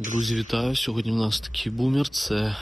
Друзі, вітаю! Сьогодні у нас такий бумер. Це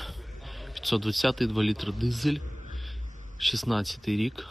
520 2 літри дизель, 16 й рік.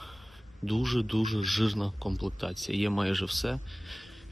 Дуже-дуже жирна комплектація. Є майже все.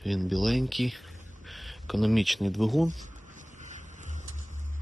Він біленький, економічний двигун,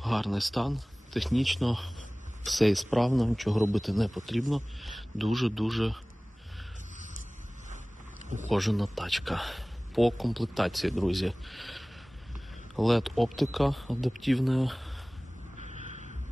гарний стан, технічно все і справно, нічого робити не потрібно. Дуже-дуже ухожена тачка. По комплектації, друзі. LED оптика адаптивна.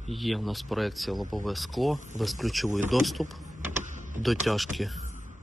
Є в нас проекція лобове скло, безключовий доступ, дотяжки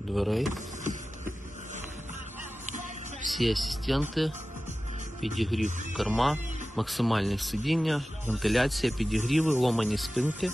дверей. Всі асистенти, підігрів керма, максимальне сидіння, вентиляція, підігріви, ломані спинки.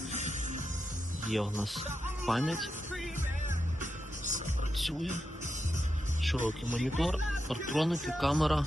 Є у нас пам'ять. Все працює. Широкий монітор, партроники, камера,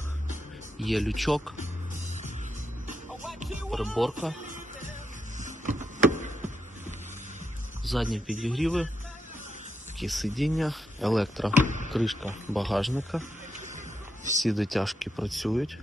є лючок, приборка, задні підігріви, такі сидіння, електрокришка багажника, всі дотяжки працюють,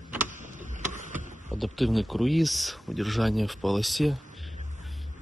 адаптивний круїз, удержання в полосі,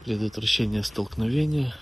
предотвращення столкновення,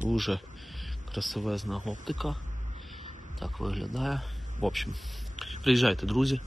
дуже красивезна оптика. Так виглядає. В общем, приїжджайте, друзі.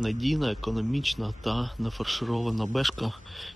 Надійна, економічна та нафарширована бешка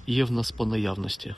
є в нас по наявності.